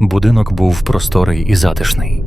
Будинок був просторий і затишний.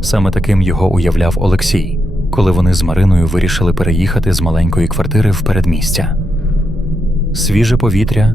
Саме таким його уявляв Олексій, коли вони з Мариною вирішили переїхати з маленької квартири в передмістя. Свіже повітря,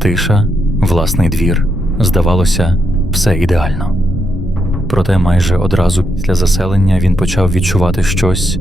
тиша, власний двір здавалося, все ідеально. Проте майже одразу після заселення він почав відчувати щось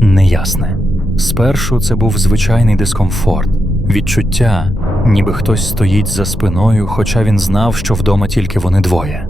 неясне. Спершу це був звичайний дискомфорт, відчуття, ніби хтось стоїть за спиною, хоча він знав, що вдома тільки вони двоє.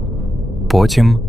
Потім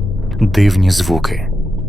дивні звуки,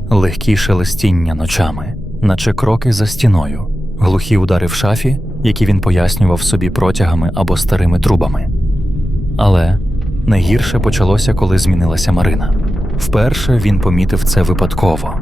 легкі шелестіння ночами, наче кроки за стіною, глухі удари в шафі, які він пояснював собі протягами або старими трубами. Але найгірше почалося, коли змінилася Марина. Вперше він помітив це випадково.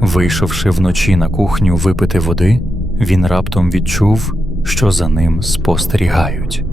Вийшовши вночі на кухню випити води, він раптом відчув, що за ним спостерігають.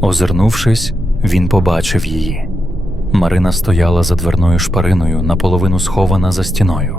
Озирнувшись, він побачив її. Марина стояла за дверною шпариною, наполовину схована за стіною.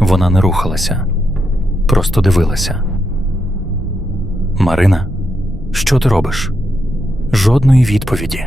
Вона не рухалася, просто дивилася. Марина, що ти робиш? Жодної відповіді.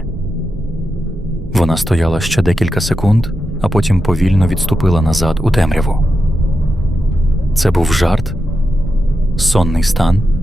Вона стояла ще декілька секунд, а потім повільно відступила назад у темряву. Це був жарт, сонний стан.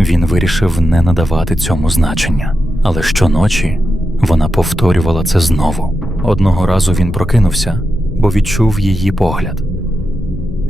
Він вирішив не надавати цьому значення, але щоночі вона повторювала це знову. Одного разу він прокинувся, бо відчув її погляд.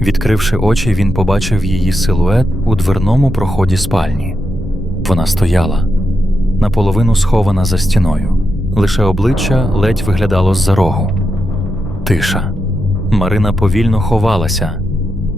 Відкривши очі, він побачив її силует у дверному проході спальні. Вона стояла, наполовину схована за стіною, лише обличчя ледь виглядало з-за рогу. Тиша. Марина повільно ховалася,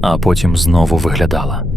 а потім знову виглядала.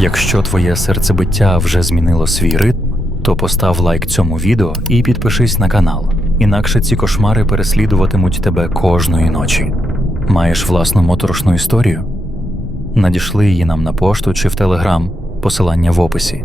Якщо твоє серцебиття вже змінило свій ритм, то постав лайк цьому відео і підпишись на канал. Інакше ці кошмари переслідуватимуть тебе кожної ночі. Маєш власну моторошну історію? Надішли її нам на пошту чи в телеграм, посилання в описі.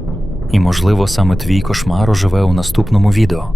І, можливо, саме твій кошмар оживе у наступному відео.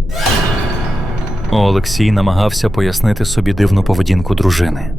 Олексій намагався пояснити собі дивну поведінку дружини: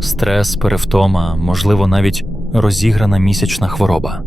стрес, перевтома, можливо, навіть розіграна місячна хвороба.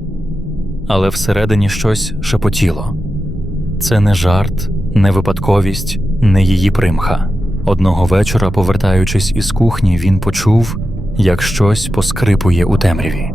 Але всередині щось шепотіло. Це не жарт, не випадковість, не її примха. Одного вечора, повертаючись із кухні, він почув, як щось поскрипує у темряві.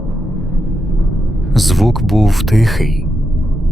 Звук був тихий,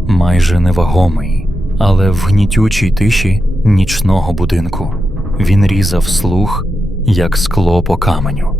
майже невагомий, але в гнітючій тиші нічного будинку він різав слух, як скло по каменю.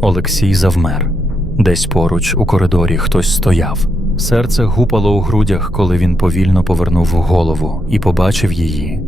Олексій завмер. Десь поруч у коридорі хтось стояв. Серце гупало у грудях, коли він повільно повернув голову і побачив її.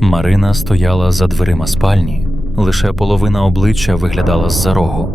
Марина стояла за дверима спальні, лише половина обличчя виглядала з-за рогу.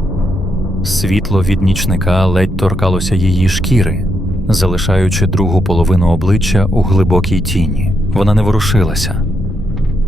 Світло від нічника ледь торкалося її шкіри, залишаючи другу половину обличчя у глибокій тіні. Вона не ворушилася.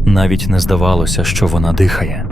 Навіть не здавалося, що вона дихає.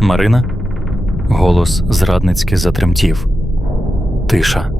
Марина? Голос зрадницьки затремтів. Тиша.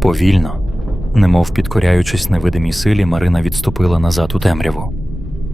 Повільно, немов підкоряючись невидимій силі, Марина відступила назад у темряву.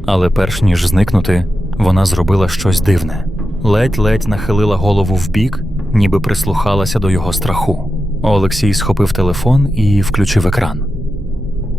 Але перш ніж зникнути, вона зробила щось дивне. Ледь-ледь нахилила голову вбік, ніби прислухалася до його страху. Олексій схопив телефон і включив екран.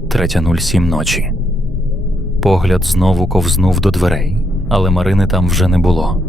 3.07 ночі. Погляд знову ковзнув до дверей, але Марини там вже не було.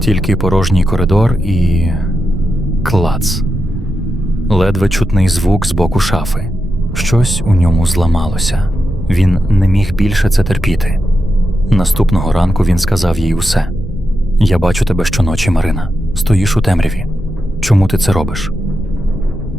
Тільки порожній коридор і. клац. Ледве чутний звук з боку шафи. Щось у ньому зламалося. Він не міг більше це терпіти. Наступного ранку він сказав їй усе: Я бачу тебе щоночі, Марина. Стоїш у темряві. Чому ти це робиш?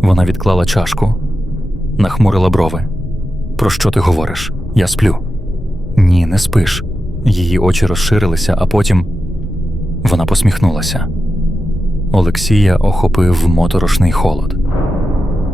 Вона відклала чашку, нахмурила брови. Про що ти говориш? Я сплю. Ні, не спиш. Її очі розширилися, а потім вона посміхнулася. Олексія охопив моторошний холод.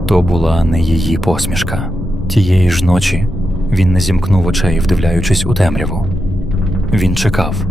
То була не її посмішка. Тієї ж ночі він не зімкнув очей, вдивляючись у темряву. Він чекав,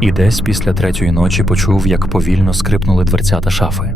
і десь після третьої ночі почув, як повільно скрипнули дверцята шафи.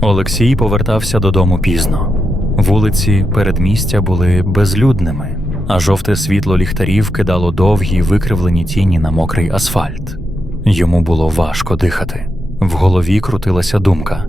Олексій повертався додому пізно. Вулиці передмістя були безлюдними, а жовте світло ліхтарів кидало довгі викривлені тіні на мокрий асфальт. Йому було важко дихати. В голові крутилася думка,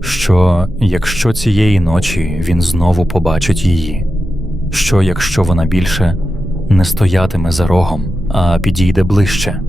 що якщо цієї ночі він знову побачить її, Що якщо вона більше не стоятиме за рогом, а підійде ближче?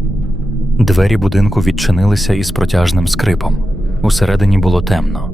Двері будинку відчинилися із протяжним скрипом. Усередині було темно.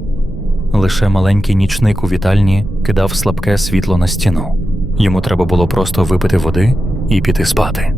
Лише маленький нічник у вітальні кидав слабке світло на стіну. Йому треба було просто випити води і піти спати.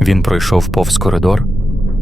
Він пройшов повз коридор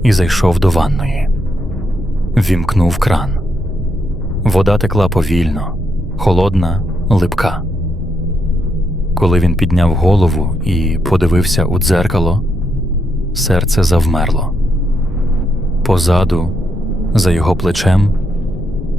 і зайшов до ванної. Вімкнув кран. Вода текла повільно, холодна, липка. Коли він підняв голову і подивився у дзеркало, серце завмерло. Позаду, за його плечем,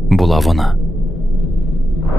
була вона.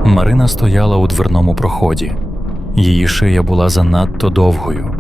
Марина стояла у дверному проході. Її шия була занадто довгою,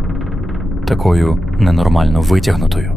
такою ненормально витягнутою,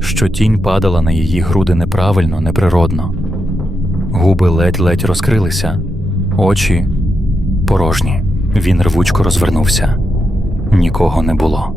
що тінь падала на її груди неправильно, неприродно. Губи ледь-ледь розкрилися, очі порожні. Він рвучко розвернувся. Нікого не було.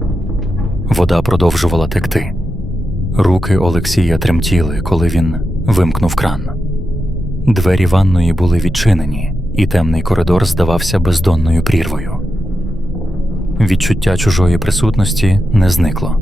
Вода продовжувала текти. Руки Олексія тремтіли, коли він вимкнув кран. Двері ванної були відчинені, і темний коридор здавався бездонною прірвою. Відчуття чужої присутності не зникло.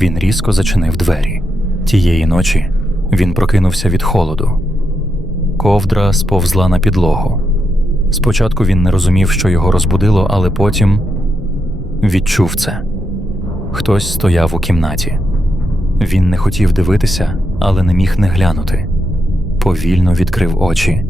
Він різко зачинив двері. Тієї ночі він прокинувся від холоду. Ковдра сповзла на підлогу. Спочатку він не розумів, що його розбудило, але потім відчув це. Хтось стояв у кімнаті. Він не хотів дивитися, але не міг не глянути. Повільно відкрив очі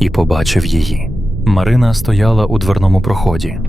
і побачив її. Марина стояла у дверному проході.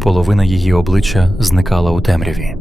Половина її обличчя зникала у темряві.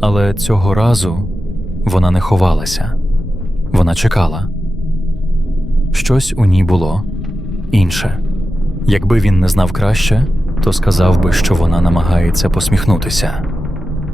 Але цього разу вона не ховалася, вона чекала. Щось у ній було інше. Якби він не знав краще, то сказав би, що вона намагається посміхнутися,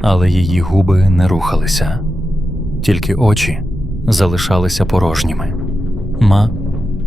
але її губи не рухалися, тільки очі залишалися порожніми. Ма,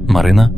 Марина?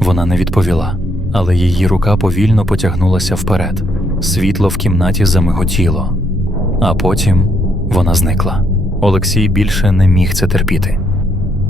Вона не відповіла, але її рука повільно потягнулася вперед. Світло в кімнаті замиготіло, а потім вона зникла. Олексій більше не міг це терпіти.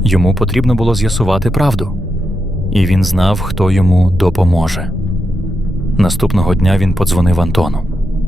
Йому потрібно було з'ясувати правду, і він знав, хто йому допоможе. Наступного дня він подзвонив Антону.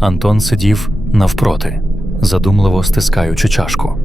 Антон сидів навпроти, задумливо стискаючи чашку.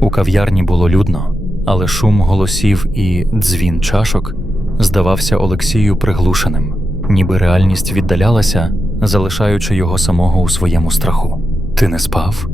У кав'ярні було людно, але шум голосів і дзвін чашок здавався Олексію приглушеним, ніби реальність віддалялася, залишаючи його самого у своєму страху. Ти не спав?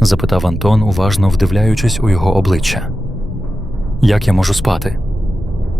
запитав Антон, уважно вдивляючись у його обличчя. Як я можу спати?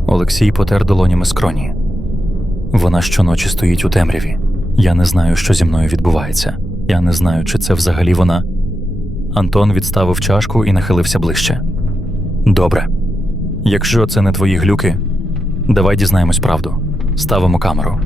Олексій потер долонями скроні. Вона щоночі стоїть у темряві. Я не знаю, що зі мною відбувається. Я не знаю, чи це взагалі вона. Антон відставив чашку і нахилився ближче. Добре. Якщо це не твої глюки, давай дізнаємось правду. Ставимо камеру.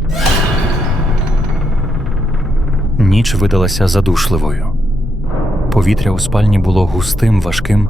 Ніч видалася задушливою. Повітря у спальні було густим, важким,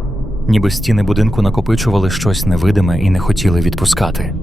ніби стіни будинку накопичували щось невидиме і не хотіли відпускати.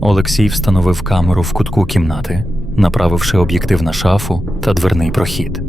Олексій встановив камеру в кутку кімнати, направивши об'єктив на шафу та дверний прохід.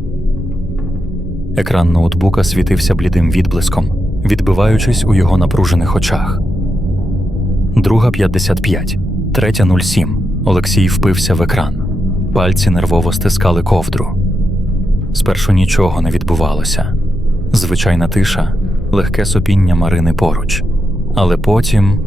Екран ноутбука світився блідим відблиском, відбиваючись у його напружених очах. Друга 55, третя 07. Олексій впився в екран. Пальці нервово стискали ковдру. Спершу нічого не відбувалося. Звичайна тиша, легке сопіння Марини поруч. Але потім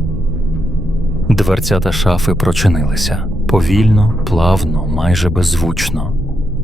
дверцята шафи прочинилися повільно, плавно, майже беззвучно.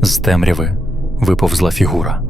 З темряви виповзла фігура.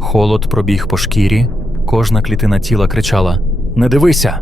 Холод пробіг по шкірі, кожна клітина тіла кричала Не дивися!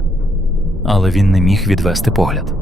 Але він не міг відвести погляд.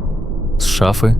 З шафи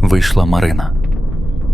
вийшла Марина,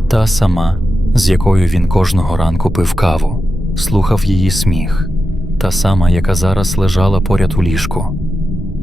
та сама, з якою він кожного ранку пив каву, слухав її сміх, та сама, яка зараз лежала поряд у ліжку.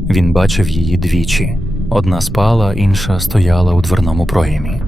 Він бачив її двічі: одна спала, інша стояла у дверному проємі.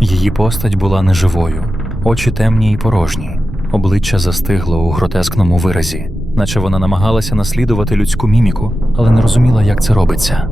Її постать була неживою, очі темні й порожні, обличчя застигло у гротескному виразі, наче вона намагалася наслідувати людську міміку, але не розуміла, як це робиться.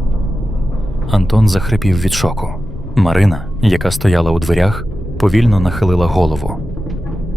Антон захрипів від шоку. Марина, яка стояла у дверях, повільно нахилила голову.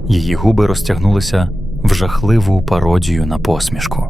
Її губи розтягнулися в жахливу пародію на посмішку.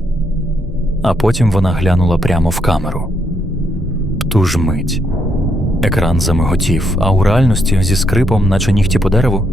А потім вона глянула прямо в камеру. Ту ж мить Екран замиготів, а у реальності зі скрипом, наче нігті по дереву,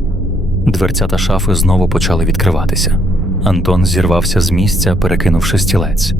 дверцята шафи знову почали відкриватися. Антон зірвався з місця, перекинувши стілець.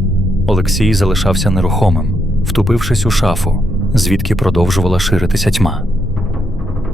Олексій залишався нерухомим, втупившись у шафу, звідки продовжувала ширитися тьма.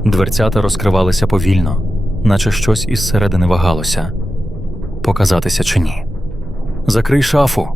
Дверцята розкривалися повільно, наче щось із середини вагалося показатися чи ні. Закрий шафу.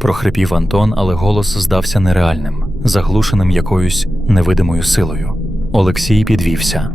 прохрипів Антон, але голос здався нереальним, заглушеним якоюсь невидимою силою. Олексій підвівся.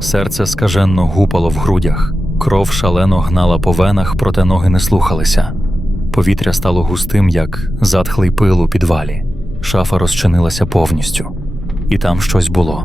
Серце скаженно гупало в грудях, кров шалено гнала по венах, проте ноги не слухалися. Повітря стало густим, як затхлий пил у підвалі. Шафа розчинилася повністю. І там щось було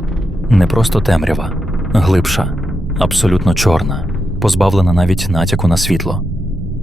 не просто темрява, глибша, абсолютно чорна, позбавлена навіть натяку на світло.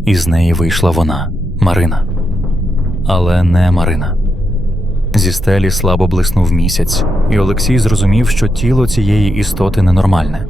І з неї вийшла вона, Марина. Але не Марина. Зі стелі слабо блиснув місяць, і Олексій зрозумів, що тіло цієї істоти ненормальне.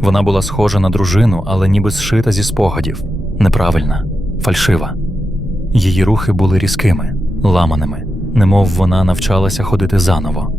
Вона була схожа на дружину, але ніби зшита зі спогадів, неправильна, фальшива. Її рухи були різкими, ламаними, немов вона навчалася ходити заново.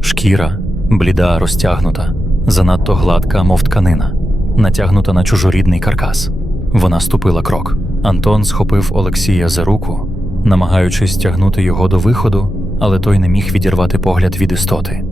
Шкіра, бліда, розтягнута, занадто гладка, мов тканина, натягнута на чужорідний каркас. Вона ступила крок. Антон схопив Олексія за руку, намагаючись тягнути його до виходу, але той не міг відірвати погляд від істоти.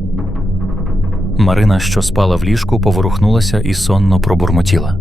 Марина, що спала в ліжку, поворухнулася і сонно пробурмотіла.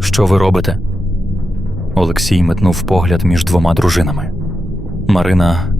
Що ви робите? Олексій метнув погляд між двома дружинами. Марина,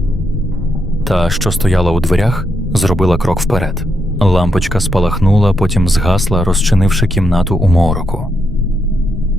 та, що стояла у дверях, зробила крок вперед. Лампочка спалахнула, потім згасла, розчинивши кімнату у мороку.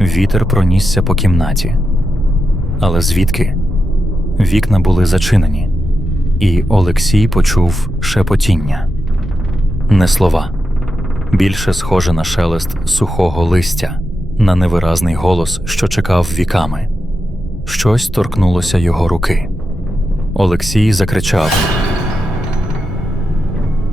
Вітер пронісся по кімнаті. Але звідки? Вікна були зачинені, і Олексій почув шепотіння. Не слова, більше схоже на шелест сухого листя, на невиразний голос, що чекав віками. Щось торкнулося його руки. Олексій закричав.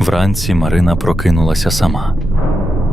Вранці Марина прокинулася сама.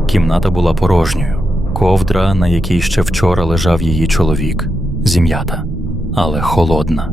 Кімната була порожньою, ковдра, на якій ще вчора лежав її чоловік, зім'ята, але холодна.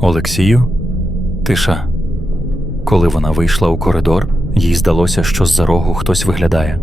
Олексію? Тиша. Коли вона вийшла у коридор, їй здалося, що з-за рогу хтось виглядає.